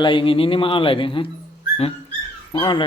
อะไรอย่างงี้นี่นี่มาเอาอะไรเนี่ยฮะฮะมาเอาอะไร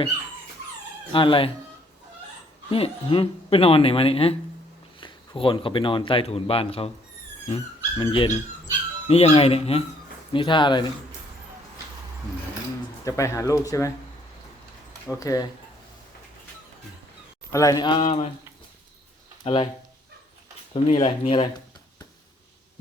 อาอะไร นี่หึไปนอนไหนมาเนี่ยฮะทุกคนเขาไปนอนใต้ถุนบ้านเขาหึมันเย็น นี่ยังไงเนี่ยฮะนี่ท่าอะไรเนี่ยจะไปหาลูกใช่ไหมโอเค อะไรเนี่ยอ้ามาอะไรเธอมีอะไรมีอะไร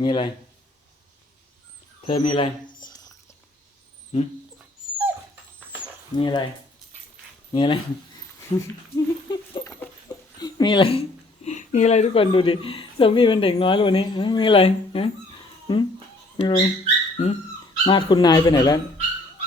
มีอะไร เธอมีอะไร มีอะไร มีอะไร มีอะไร มีอะไรทุกคนดูดิซอมบี้เป็นเด็กน้อยเลยวันนี้หึมีอะไรฮะหึมีอะไรมาดคุณนายไปไหนแล้ว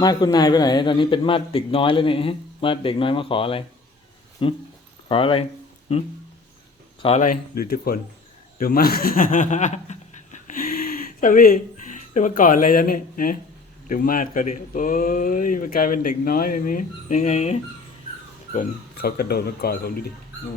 มาดคุณนายไปไหน ตอนนี้เป็นมาดเด็กน้อยแล้วเนี่ยฮะมาดเด็กน้อยมาขออะไรขออะไรขออะไร ดูทุกคน ดูมาซอมบี้จะมาก่อนอะไรแล้วเนี่ยฮะ ดูมาดก็ดิโอ้ยมันกลายเป็นเด็กน้อยอย่างนี้ ยังไงคนเขากระโดดมากอดผมดูดิโอ้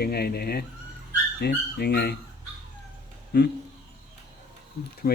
ยังไงเนี่ยฮะเนี่ยยังไงหึทำไม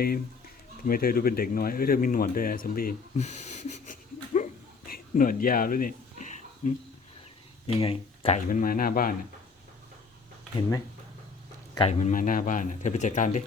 ทำไมเธอดูเป็นเด็กน้อยเอ้ยเธอมีหนวดด้วยนะซัมบีหนวดยาวด้วยเนี่ยยังไง ไก่มันมาหน้าบ้านน่ะ เห็นไหมไก่มันมาหน้าบ้านน่ะเธอไปจัดการดิ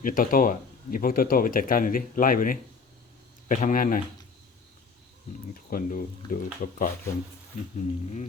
ไอ้โตโต้อะไอ้พวกโตโต้ไปจัดการหน่อยดิไล่ไปดิไป ทำงานหน่อยทุกคนดูดูประกอบผมอื้อหือ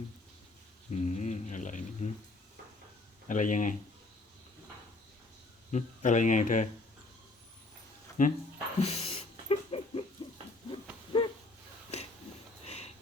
อืมอะไรนี่อะไรยังไงอะไรยังไงเธอ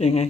ยังไง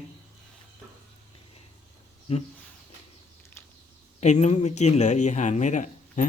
ไอ้น้ำไม่กินเหรออีหารเม็ดอะฮะ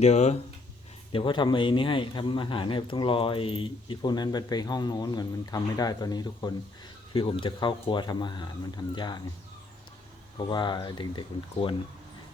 เดี๋ยว ดี๋ยวพ่อทำไอ้นี่ให้ทำอาหารให้ต้องรอไอ้ไอ้พวกนั้นไปไปห้องโน้นก่อนมันทำไม่ได้ตอนนี้ทุกคนคือผมจะเข้าครัวทำอาหารมันทำยากไงเพราะว่าเด็กๆมันกวน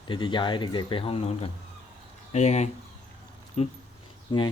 เดี๋ยวจะย้ายเด็ก ๆ ไปห้องโน้นก่อนไอ้ยังไงยังไง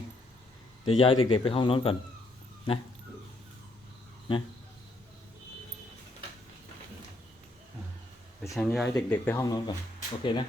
เดี๋ยวย้ายเด็ก ๆ ไปห้องโน้นก่อน นะ นะเดี๋ยวฉันย้ายเด็ก ๆ ไปห้องโน้นก่อน โอเคนะ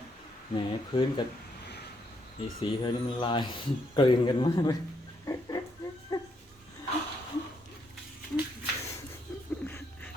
แหมพื้นกับ สีสีเธอนี่มันลายกลืนกันมากเลย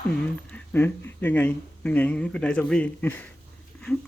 อืมเอ๊ะยังไง ยังไง คุณนายซอมบี้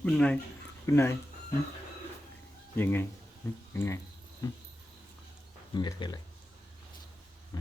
คุณนาย คุณนายหึยังไงหึยังไงหึมันจะคืออะไร แหม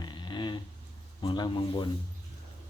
มองล่างมองบน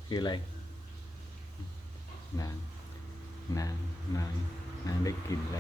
คืออะไร นาง นาง นาง นางได้กลิ่นอะไร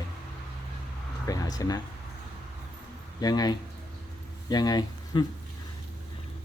ไปหาชนะ ยังไง ยังไง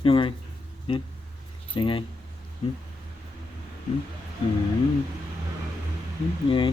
ยังไงยังไงอืมยังไง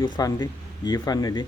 ดูฟันดิหยีฟันหน่อยดิ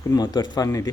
คุณหมอตรวจฟันหน่อยดิ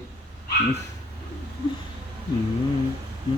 อืมหึ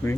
เฮ้ย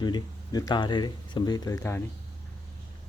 ดูดิ ดูตาเธอดิสำเร็จเลยตานี่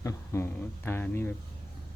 โอ้โห ตานี่แบบ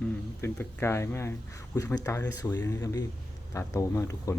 อืม เป็นประกายมากอุ้ยทำไมตาเธอสวยอย่างนี้ครับพี่ ตาโตมากทุกคน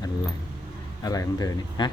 อะไร อะไรของเธอเนี่ยฮะ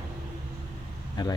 อะไร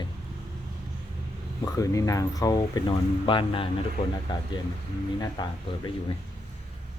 เมื่อคืนนี้นางเข้าไปนอนบ้านนางนะทุกคน อากาศเย็น มีหน้าต่างเปิดไว้อยู่ไง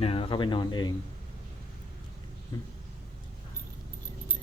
นางเข้าไปนอนเอง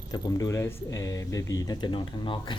แต่ผมดูแล้วเบบีน่าจะนอนข้างนอกกัน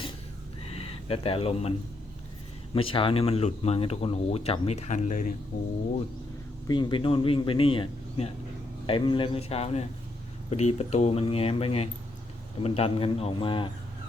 แล้วแต่อารมมัน เมื่อเช้าเนี่ยมันหลุดมาไงทุกคนโอ้โหจับไม่ทันเลยเนี่ยโอ้โห วิ่งไปโน่นวิ่งไปนี่อะเนี่ยเต็มเลยเมื่อเช้าเนี่ยพอดีประตูมันแง้มไปไงแล้วมันดันกันออกมา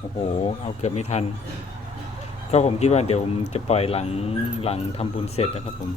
โอ้โห เอาเกือบไม่ทัน ก็ผมคิดว่าเดี๋ยวผมจะปล่อยหลังหลังทำบุญเสร็จนะครับผม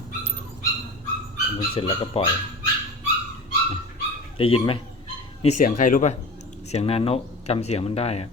ทำบุญเสร็จแล้วก็ปล่อย ได้ยินไหมนี่เสียงใครรู้ป่ะ เสียงนานโนะจำเสียงมันได้อะ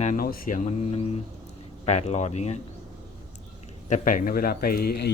นานโนเสียงมันมันแปดหลอดอย่างเงี้ยแต่แปลกในะเวลาไปไอ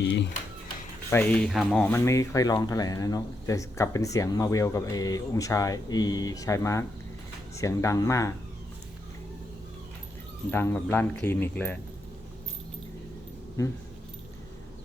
ไปหาหมอมันไม่ค่อยร้องเท่าไหร่นะเนาะแต่กลับเป็นเสียงมาเวลกับไอองชายไอชายมาร์คเสียงดังมาก ดังแบบลั่นคลินิกเลย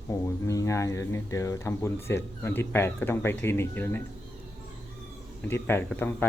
โอ้ยมีงานอยู่แล้วเนี่ยเดี๋ยวทำบุญเสร็จ วันที่แปดก็ต้องไปคลินิกอยู่แล้วเนี่ย วันที่แปดก็ต้องไป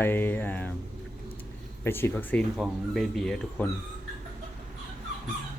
ไปฉีดวัคซีนของเบบีทุกคน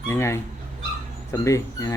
ยังไงซอมบี้ยังไง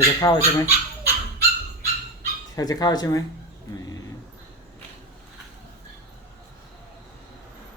ธอจะเข้าใช่ไหมเธอจะเข้าใช่ไหม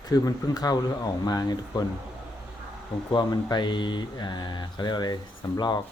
คือมันเพิ่งเข้าหรือออกมาไงทุกคน ผมกลัวมันไปเขาเรียกอะไรสำลอก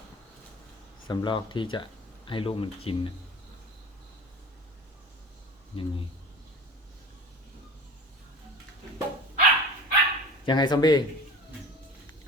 สำลอกที่จะให้ลูกมันกินยังไง ยังไงซอมบี้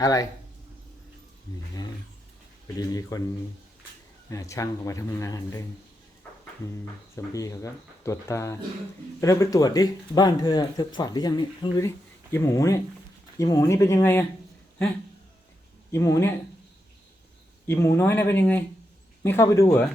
อะไรพอดีมีคน ช่างเขามาทำงานด้วยอืมบีเขาก็ตรวจตาเราไปตรวจดิบ้านเธอเธอฝัดหรือยังนี่ต้องดูดิอีหมูเนี่ยอีหมูนี่เป็นยังไงอะฮะอีหมูเนี่ยอีหมูน้อยนะเป็นยังไง ไม่เข้าไปดูเหรอ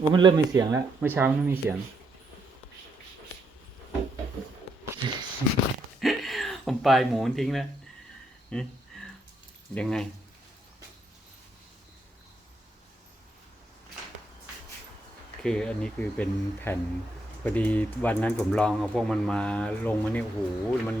ว่ามันเริ่มมีเสียงแล้วเมื่อเช้ามันไม่มีเสียง ผมปลายหมูทิ้งแล้วยังไง คืออันนี้คือเป็นแผ่นพอดีวันนั้นผมลองเอาพวกมันมาลงมาเนี่ยโอ้โหมัน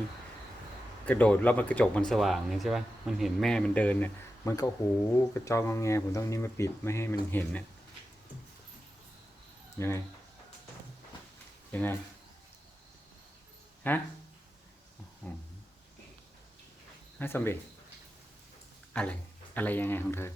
กระโดดแล้วมันกระจกมันสว่างเนี่ยใช่ปะมันเห็นแม่มันเดินเนี่ย มันก็โอ้โหกระจองงอแงผมต้องนี่มาปิดไม่ให้มันเห็นเนี่ยยังไงยังไงฮะฮะสมเด็จอะไร อะไรยังไงของเธอ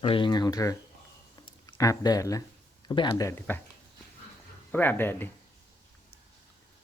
อะไรยังไงของเธออาบแดดแล้ว ก็ไปอาบแดดดิไป ก็ไปอาบแดดดิ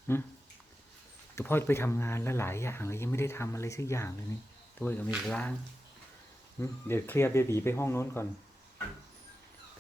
หึเดี๋ยวพ่อไปทำงานแล้วหลายอย่างเลยยังไม่ได้ทำอะไรสักอย่างเลยนี่ตัวก็ไม่ได้ล้างเดี๋ยวเคลียร์เบบีไปห้องโน้นก่อน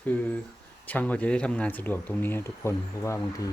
คือช่างก็จะได้ทำงานสะดวกตรงนี้นะทุกคนเพราะว่าบางที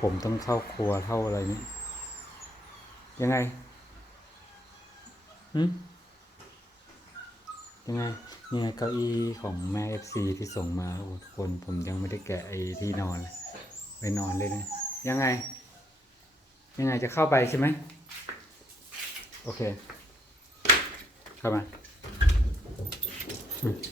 ผมต้องเข้าครัวเข้าอะไรนี้ยังไงหึ ยังไงเนี่ยเก้าอี้ของแม่เอฟซีที่ส่งมาโอ้ทุกคนผมยังไม่ได้แกะไอ้ที่นอนไปนอนเลยนะยังไง ยังไงจะเข้าไปใช่ไหมโอเค เข้ามา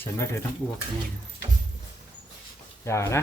ฉันว่าเธอต้องอ้วกแน่อย่านะ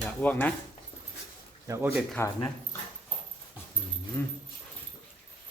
อย่าอ้วกนะ อย่าอ้วกเด็ดขาดนะ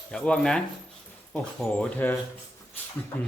อย่าอ้วกนะ โอ้โห เธออื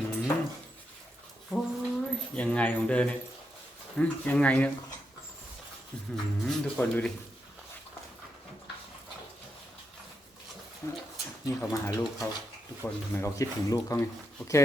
โอ้ยยังไงของเธอเนี่ยยังไงเนี่ยทุกคนดูดิ นี่เขามาหาลูกเขาทุกคนเหมือนเขาคิดถึงลูกเขาไงโอเค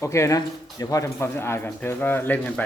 โอเคนะ เดี๋ยวพ่อทำความสะอาดกันเธอก็เล่นกันไป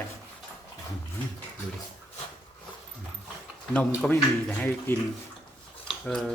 ดูดิ นมก็ไม่มีแต่ให้กิน เออ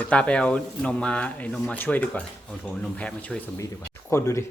ดี๋ยวตาไปเอานมมาไอ้นมมาช่วยดีกว่าโอ้โหนมแพะมาช่วยสมบีดีกว่า ทุกคนดูดิ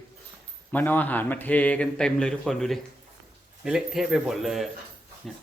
มันเอาอาหารมาเทกันเต็มเลยทุกคนดูดิเละเทะไปหมดเลยเนี่ย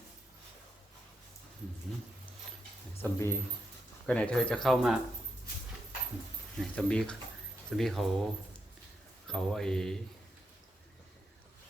สมบีก็ไหนเธอจะเข้ามาสมบีสมบีเขาเขาไอ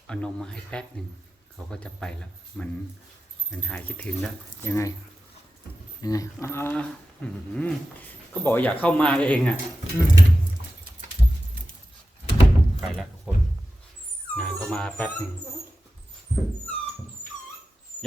เอานมมาให้แป๊บหนึ่งเขาก็จะไปแล้วเหมือนเหมันหายคิดถึงแล้ว ยังไง ยังไงอ่าอื้อ ก็บอกอยากเข้ามาเองอะไปแล้วทุกคนนางก็มาแป๊บหนึ่ง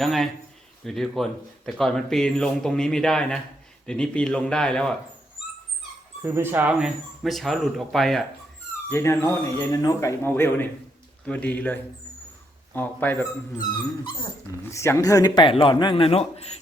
ยังไงดูทุกคน แต่ก่อนมันปีนลงตรงนี้ไม่ได้นะเดี๋ยวนี้ปีนลงได้แล้วอะคือเมื่อเช้าไงเมื่อเช้าหลุดออกไปอะยายนาโนเนี่ยยายนาโนกับมาเวลเนี่ย ตัวดีเลย ออกไปแบบหือเสียงเธอนี่แปดหลอดมากนะโน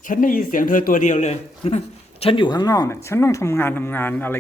ฉันได้ยินเสียงเธอตัวเดียวเลย ฉันอยู่ข้างนอกเนี่ยฉันต้องทำงานทำงานอะไร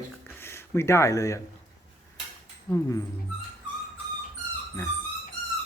ไม่ได้เลยอะอืมนะ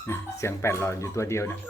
นะเสียงแปดหลอดอยู่ตัวเดียวนะ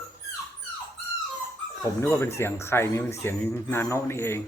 ผมนึกว่าเป็นเสียงใครนี่เป็นเสียงนาโนนี่เอง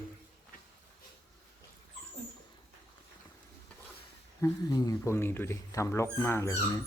อืมพวกนี้ดูดิทำลกมากเลยพวกนี้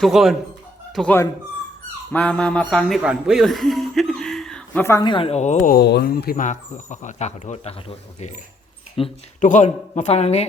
ทุกคน ทุกคน มามามาฟังนี่ก่อนอุ้ย มาฟังนี่ก่อนโอ้โหพี่มาร์คขอขอตาขอโทษตาขอโทษโอเคอืมทุกคนมาฟังทางนี้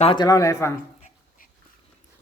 ตาจะเล่าอะไรให้ฟัง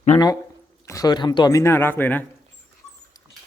นาโนเคยทำตัวไม่น่ารักเลยนะ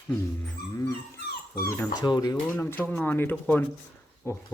อืมโอ้ดูน้ำโชคดิโอ้น้ำโชคนอนดิทุกคน โอ้โห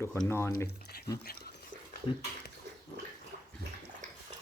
ดูคนนอนดิหึหึ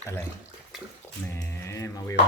อะไรแหมมาวิว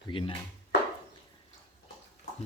ดูกินน้ำหึ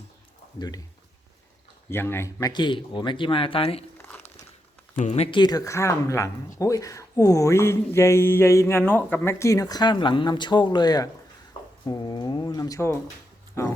ดูดิ ยังไงแม็กกี้โอ้แม็กกี้มาตานี่หนูแม็กกี้เธอข้ามหลัง โอ้ยโอ้ยยายยายงานโนะกับแม็กกี้เธอข้ามหลังนำโชคเลยอะโอ้นำโชคเอา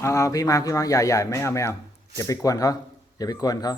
เอาเอาพี่มาพี่มาใหญ่ใหญ่ไม่เอาไม่เอาอย่าไปกวนเขาอย่าไปกวนเขา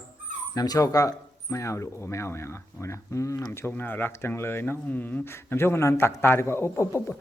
นำโชคก็ไม่เอาลูกโอ้ไม่เอาไม่เอาโอ้นะนำโชคน่ารักจังเลยเนาะอืมนำโชคมานอนตักตาดีกว่าโอ๊บโอ๊บโอ๊บโอ๊บ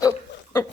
โอ๊บโอ๊บ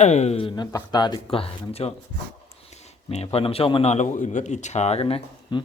เออนอนตักตาดีกว่าน้ำโชค แหมพอน้ำโชคมานอนแล้วคนอื่นก็อิจฉากันนะอืม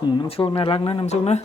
อืมนำโชคน่ารักนะน้ำโชคนะ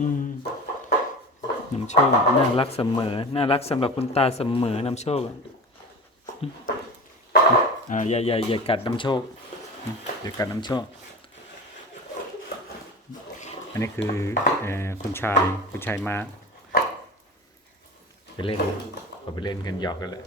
อืมนำโชคน่ารักเสมอ น่ารักสำหรับคุณตาเสมอน้ำโชคอ่าอย่าอย่าอย่ากัดน้ำโชคอย่ากัดน้ำโชค อันนี้คือเอ่อคุณชายคุณชายมาไปเล่นเขาไปเล่นกันหยอกกันเลย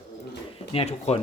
เนี่ยทุกคน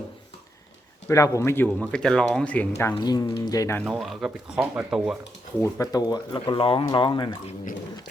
เวลาผมไม่อยู่มันก็จะร้องเสียงดังยิ่งยายนาโนะก็ไปเคาะประตูอะขูดประตูอะแล้วก็ร้องร้องนั่นน่ะ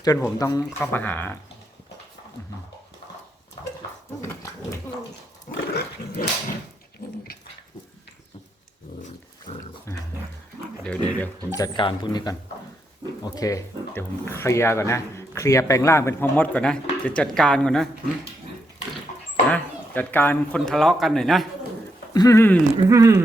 จนผมต้องเข้ามาหาเดี๋ยวเดี๋ยวเดี๋ยวผมจัดการพวกนี้ก่อนโอเค เดี๋ยวผมเคลียร์ก่อนนะ เคลียร์แปลงร่างเป็นพ่อมดก่อนนะจะจัดการก่อนนะหืมนะจัดการคนทะเลาะกันหน่อยนะอื้อ หืออื้อหือ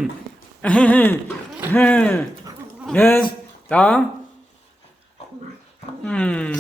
อื้อหืออื้อหือหนึ่งสองอืม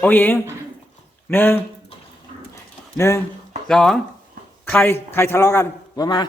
โอ้ยงหนึ่งหนึ่งสองใครใครทะเลาะกันว่ามา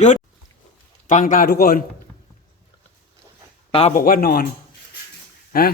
หยุด ฟังตาทุกคน ตาบอกว่านอนฮะ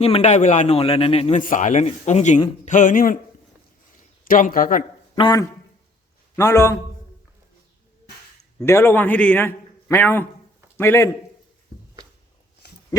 นี่มันได้เวลานอนแล้วนะเนี่ยนี่มันสายแล้วนี่องหญิง เธอนี่มัน จอมกะกัน นอน นอนลง เดี๋ยวระวังให้ดีนะ ไม่เอา ไม่เล่น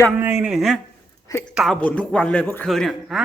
ยังไงเนี่ยฮะให้ตาบ่นทุกวันเลยพวกเธอเนี่ย ฮะ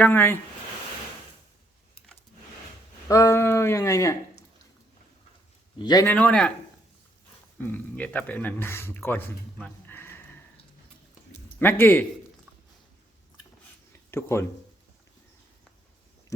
ยังไง เออ ยังไงเนี่ยยายนาโนเนี่ย อืมเดี๋ยวถ้าเป็นนั้นก่อนมาแม็กกี้ ทุกคน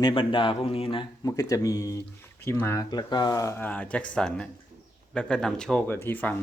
ในบรรดาพวกนี้นะ มันก็จะมีพี่มาร์คแล้วก็แจ็คสันนะแล้วก็นำโชคที่ฟัง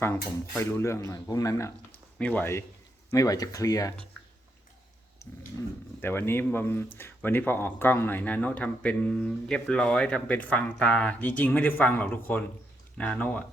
ฟังผมค่อยรู้เรื่องหน่อยพวกนั้นอะ ไม่ไหวไม่ไหวจะเคลียร์แต่วันนี้วันนี้พอออกกล้องหน่อยนาโนทำเป็นเรียบร้อยทำเป็นฟังตา จริง ๆ ไม่ได้ฟังหรอกทุกคนนาโนอะ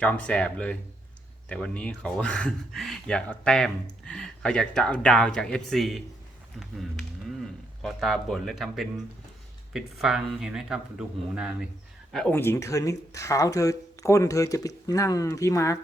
จอมแสบเลย แต่วันนี้เขา อยากเอาแต้ม เขาอยากจะเอาดาวจาก f อื้อหื อตาบ่นแล้วทำเป็นป็นฟังเห็นไหมทำดูหูนางเลยไอองค์หญิงเธอนี่เท้าเธอก้นเธอจะไปนั่งพี่มาร์ค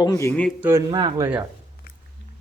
องค์หญิงนี่เกินมากเลยอะ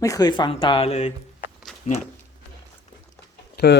ไม่เคยฟังตาเลย เนี่ย เธอ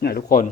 เนี่ยทุกคน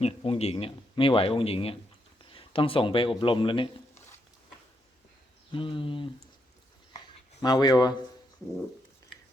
เนี่ย องค์หญิงเนี่ย ไม่ไหวองค์หญิงเนี่ย ต้องส่งไปอบรมแล้วเนี่ยอืมมาเวลอะ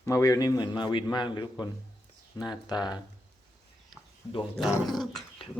มาเวลนี่เหมือนมาวินมากเลยทุกคน หน้าตา ดวงตา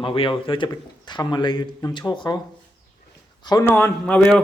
มาเวลเธอจะไปทำอะไรนำโชคเขา เขานอนมาเวล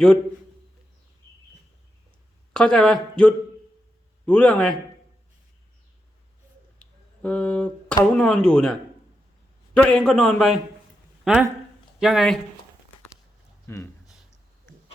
หยุด เข้าใจไหมหยุด รู้เรื่องไหมเออเขานอนอยู่เนี่ยตัวเองก็นอนไปฮะยังไง อืม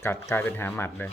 กัดกลายเป็นหาหมัดเลย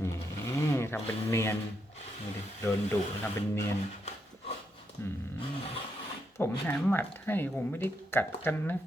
นี่ ทำเป็นเนียนดูดิโดนดุทำเป็นเนียนผมหาหมัดให้ผมไม่ได้กัดกันนะ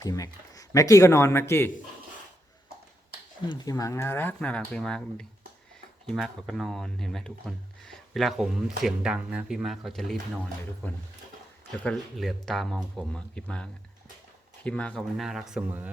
พี่แม็กแม็กกี้ก็นอนแม็กกี้พี่มาร์กน่ารักน่ารักพี่มาร์กดิพี่มาร์กเขาก็นอนเห็นไหมทุกคน เวลาผมเสียงดังนะพี่มาร์คเขาจะรีบนอนเลยทุกคน แล้วก็เหลือบตามองผมอะพี่มาร์คอะพี่มาร์คเขาน่ารักเสมอ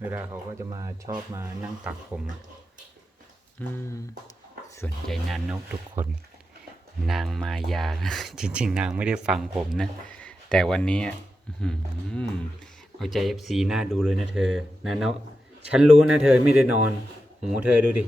เวลาเขาก็จะมาชอบมานั่งตักผมอะอืมส่วนใหญ่นานนกทุกคน นางมายา จริง ๆ นางไม่ได้ฟังผมนะ แต่วันนี้อะอื้อหือเอาใจเอฟซีน่าดูเลยนะเธอนะเนาะฉันรู้นะเธอไม่ได้นอนหูเธอดูดิ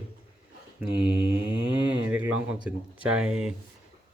นี่เรียกร้องความสนใจ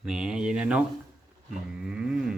แหมยีนาโนะอืม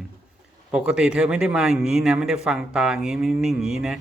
ปกติเธอไม่ได้มาอย่างนี้นะ ไม่ได้ฟังตาอย่างนี้ไม่นิ่งอย่างนี้นะ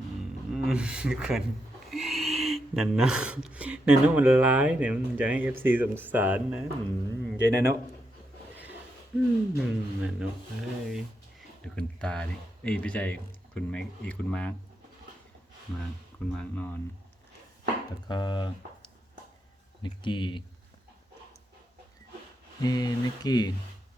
อืม ทุกคนนันเนาะนันเนาะมันร้ายเนี่ยมันจะให้เอฟซีสงสารนะอืมยายนาโนะนันเนาะเอ้ยดูคุณตาดิเอ้ยไม่ใช่คุณแม็กอีคุณมาร์คมาร์คคุณมาร์คนอน แล้วก็นิกกี้เอ๊ะแม็กกี้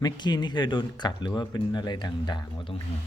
แม็กกี้นี่เคยโดนกัดหรือว่าเป็นอะไรด่างๆวะตรงหัว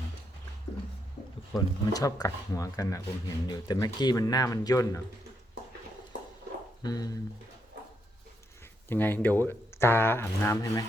ทุกคนมันชอบกัดหัวกันอะผมเห็นอยู่ แต่แม็กกี้มันหน้ามันย่นอะอืมยังไง เดี๋ยวตาอาบน้ำให้ไหม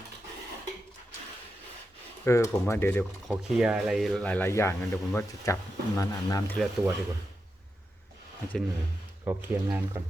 เออผมว่าเดี๋ยวเดี๋ยวขอเคลียร์อะไรหลาย ๆ อย่างกันเดี๋ยวผมว่าจะจับมันอาบน้ำทีละตัวดีกว่ามันจะเหนื่อยขอเคลียร์งานก่อน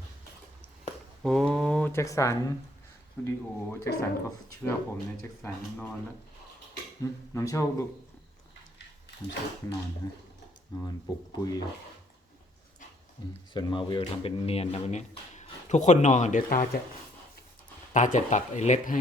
โอ้แจ็คสันดูดิโอแจ็คสันก็เชื่อผมนะแจ็คสันนอนแล้วน้ำโชคดู น้ำโชคก็นอนนะนอนปลุกปุยส่วนมาเวลทำเป็นเนียนนะวันนี้ ทุกคนนอน เดี๋ยวตาจะ ตาจะตัดไอ้เล็บให้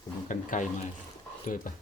ผมเอากันไกลมาด้วยปะ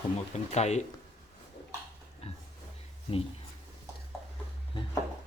ผมเอากันไกลนี่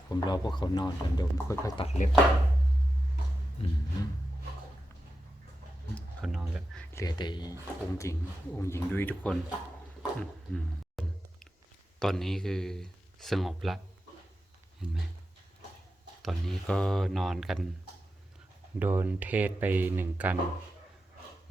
ผมรอพวกเขานอนก่อนเดี๋ยวผมค่อยๆตัดเล็บเขานอนแล้วเหลือแต่องค์หญิงองค์หญิงด้วยทุกคน ตอนนี้คือสงบละ เห็นไหม ตอนนี้ก็นอนกัน โดนเทศไปหนึ่งกัน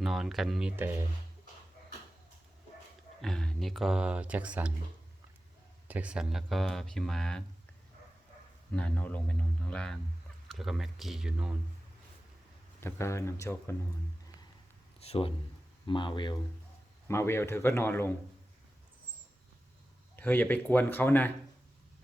นอนกันมีแต่ อ่า นี่ก็แจ็คสัน แจ็คสันแล้วก็พี่มาร์คนาโนลงไปนอนข้างล่าง แล้วก็แม็กกี้อยู่โน่น แล้วก็น้ำโชคก็นอน ส่วนมาเวล มาเวลเธอก็นอนลง เธออย่าไปกวนเขานะ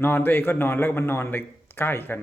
นอนตัวเองก็นอนแล้วมันนอนเลยใกล้กัน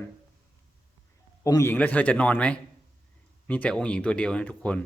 องค์หญิงแล้วเธอจะนอนไหมมีแต่องค์หญิงตัวเดียวนะทุกคน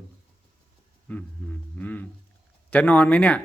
จะนอนไหมเนี่ย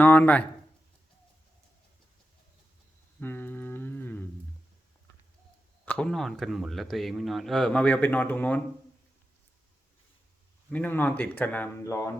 นอนไปเขานอนกันหมดแล้วตัวเองไม่นอน เออ มาเวลไปนอนตรงโน้น ไม่ต้องนอนติดกันนะร้อน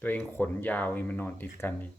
ตัวเองขนยาวมันนอนติดกันอีก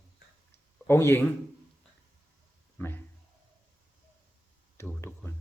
องค์หญิงแหมดูทุกคน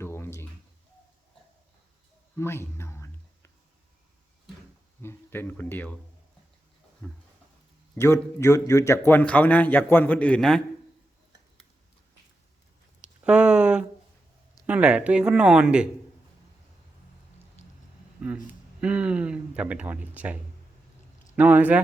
ดูองค์หญิง ไม่นอนเนี่ยเล่นคนเดียว หยุดหยุดหยุดอย่ากกวนเขานะ อย่ากกวนคนอื่นนะ เออ นั่นแหละ ตัวเองก็นอนดิ อืม อืมทำเป็นถอนหายใจ นอนซะ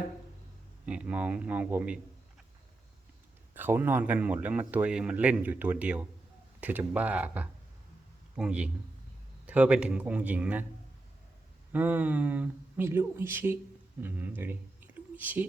นี่มองมองผมอีก เขานอนกันหมดแล้วมาตัวเองมันเล่นอยู่ตัวเดียว เธอจะบ้าปะองค์หญิง เธอเป็นถึงองค์หญิงนะเออไม่รู้ไม่ชิอืมดูดิไม่รู้ไม่ชิ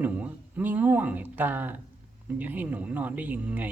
หนูอะไม่ง่วงไอ้ตามันจะให้หนูนอนได้ยังไง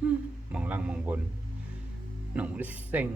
อมมองล่างมองบน หนูเซ็ง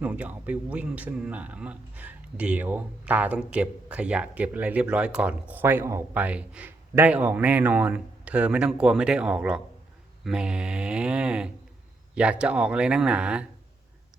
หนูจะออกไปวิ่งสนามอะเดี๋ยวตาต้องเก็บขยะเก็บอะไรเรียบร้อยก่อน ค่อยออกไป ได้ออกแน่นอน เธอไม่ต้องกลัวไม่ได้ออกหรอก แหม อยากจะออกอะไรนั่งหนา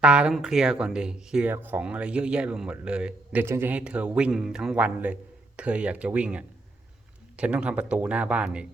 ตาต้องเคลียร์ก่อนดิ เคลียร์ของอะไรเยอะแยะไปหมดเลย เดี๋ยวฉันจะให้เธอวิ่งทั้งวันเลย เธออยากจะวิ่งอะ ฉันต้องทำประตูหน้าบ้านอีก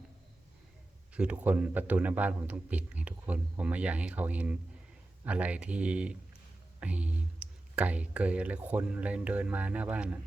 คือทุกคนประตูหน้าบ้านผมต้องปิดไงทุกคน ผมไม่อยากให้เขาเห็นอะไรที่ไอ้ไก่เกยอะไรคนอะไรเดินมาหน้าบ้านอะ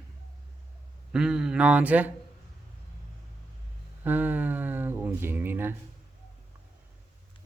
อืม นอนใช่ ออองค์หญิงนี่นะ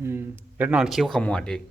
อืม แล้วนอนคิ้วขมวดอีก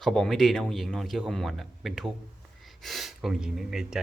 เขาบอกไม่ดีนะองค์หญิงนอนคิ้วขมวดอะ เป็นทุกข์ องค์หญิงนึกในใจ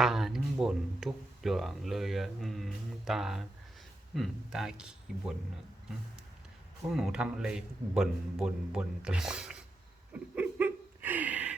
ตานี่บ่นทุกอย่างเลยอะอืม ตา อืม ตาขี้บ่นอะอืมพวกหนูทำอะไรบ่นบ่นบ่นตลอด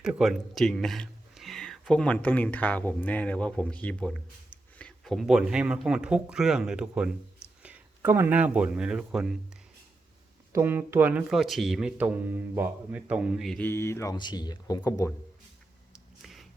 ทุกคนจริงนะ พวกมันต้องนินทาผมแน่เลยว่าผมขี้บ่นผมบ่นให้มันพวกมันทุกเรื่องเลยทุกคน ก็มันน่าบ่นไหมล่ะทุกคน ตรงตัวนั้นก็ฉี่ไม่ตรงเบาะไม่ตรงไอ้ที่รองฉี่ผมก็บ่น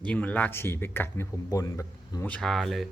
ยิ่งมันลากฉี่ไปกัดเนี่ยผมบ่นแบบหูชาเลย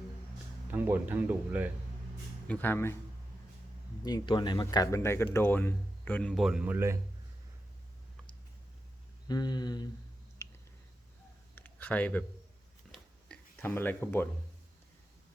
ทั้งบ่นทั้งดุเลยนึกภาพไหมยิ่งตัวไหนมากัดบันไดก็โดน โดนบ่นหมดเลย อืม ใครแบบทำอะไรก็บ่น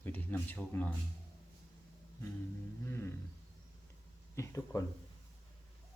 ดูดินำโชคนอน นี่ทุกคน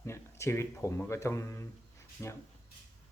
เนี่ย ชีวิตผมมันก็ต้อง เนี่ย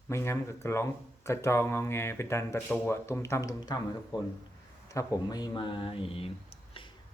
ไม่งั้นมันก็ร้องกระจองงอแงไปดันประตูตุ้มตั้มตุ้มตั้มทุกคน ถ้าผมไม่มาอี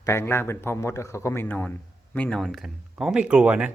แปลงร่างเป็นพ่อมดเขาก็ไม่นอน ไม่นอนกันเขาก็ไม่กลัวนะ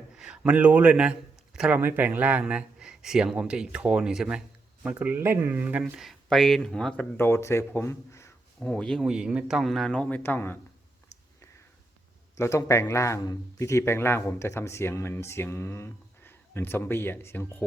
มันรู้เลยนะถ้าเราไม่แปลงร่างนะเสียงผมจะอีกโทนหนึ่งใช่ไหมมันก็เล่นกันปีนหัวกระโดดใส่ผมโอ้โหยิ่งผู้หญิงไม่ต้องนาโนไม่ต้องอะ เราต้องแปลงร่างวิธีแปลงร่างผมจะทำเสียงเหมือนเสียงเหมือนซอมบี้อะเสียงโค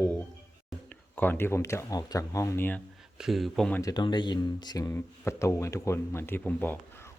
ก่อนที่ผมจะออกจากห้องเนี้ยคือพวกมันจะต้องได้ยินเสียงประตูไงทุกคนเหมือนที่ผมบอก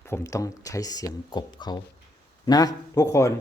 ผมต้องใช้เสียงกบเขานะ ทุกคน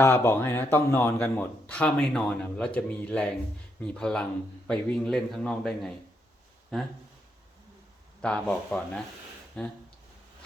ตาบอกให้นะ ต้องนอนกันหมด ถ้าไม่นอนอะเราจะมีแรงมีพลังไปวิ่งเล่นข้างนอกได้ไงนะตาบอกก่อนนะนะ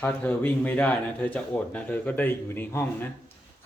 ถ้าเธอวิ่งไม่ได้นะ เธอจะอดนะ เธอก็ได้อยู่ในห้องนะ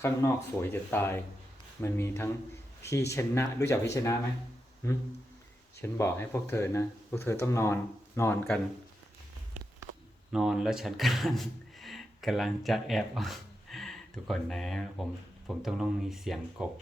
ข้างนอกสวยจะตาย มันมีทั้งพี่ชนะ รู้จักพี่ชนะไหมฉันบอกให้พวกเธอนะ พวกเธอต้องนอนนอนกัน นอนแล้วฉันกำลังกำลังจะแอบทุกคนนะ ผมผมต้องต้องมีเสียงกบ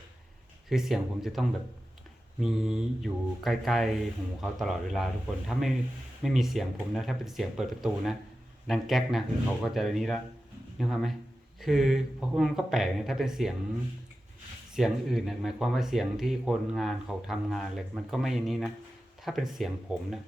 คือเสียงผมจะต้องแบบมีอยู่ใกล้ๆหูเขาตลอดเวลาทุกคน ถ้าไม่ไม่มีเสียงผมนะ ถ้าเป็นเสียงเปิดประตูนะ ดังแก๊กนะคือเขาก็จะนี้ละนึกภาพไหมคือเพราะว่ามันก็แปลกเนะถ้าเป็นเสียงเสียงอื่นนะหมายความว่าเสียงที่คนงานเขาทำงานเลยมันก็ไม่นี้นะถ้าเป็นเสียงผมนะ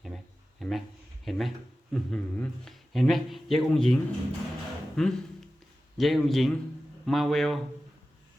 เห็นไหมเห็นไหมเห็นไหมเห็นไหมเย้องค์หญิงหืมเย้องค์หญิง มาเวล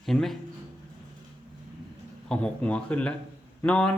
เห็นไหมพอหกหัวขึ้นแล้ว นอน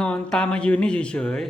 นอนตามมายืนนี่เฉย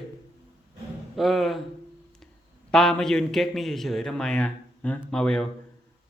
ๆเออ ตามมายืนเก๊กนี่เฉยๆทำไมอะฮะมาเวล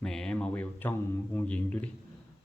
แหมมาเวลจ้องผู้หญิงดูดิ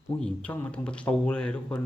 ผู้หญิงจ้องมาตรงประตูเลยทุกคน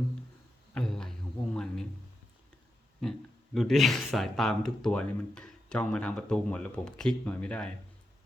อะไรของพวกมันเนี่ยเนี่ยดูดิสายตามนทุกตัวเนี่ยมันจ้องมาทางประตูหมดแล้วผมคลิกหน่อยไม่ได้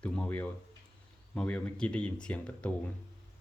ดูมาเวลมาเวลเมื่อกี้ได้ยินเสียงประตู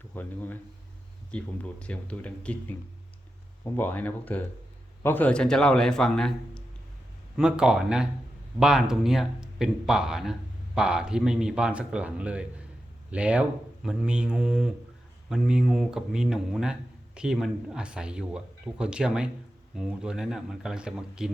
ทุกคนนึกไหมเมื่อกี้ผมหลุดเสียงประตูดังกิ๊กหนึ่งผมบอกให้นะพวกเธอพวกเธอฉันจะเล่าอะไรให้ฟังนะ เมื่อก่อนนะ บ้านตรงเนี้ยเป็นป่านะ ป่าที่ไม่มีบ้านสักหลังเลย แล้วมันมีงู มันมีงูกับมีหนูนะ ที่มันอาศัยอยู่อะทุกคนเชื่อไหมงูตัวนั้นอะมันกำลังจะมากิน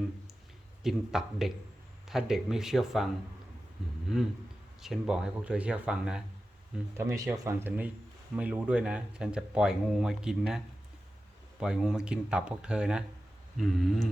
กินตับเด็ก ถ้าเด็กไม่เชื่อฟังอืฉันบอกให้พวกเธอเชื่อฟังนะถ้าไม่เชื่อฟังฉันไม่ไม่รู้ด้วยนะ ฉันจะปล่อยงูมากินนะ ปล่อยงูมากินตับพวกเธอนะ อืม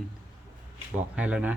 บอกให้แล้วนะ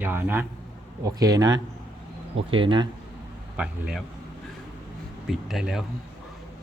อย่านะ โอเคนะ โอเคนะ ไปแล้ว ปิดได้แล้ว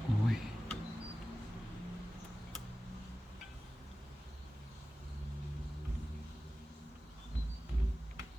โอ้ย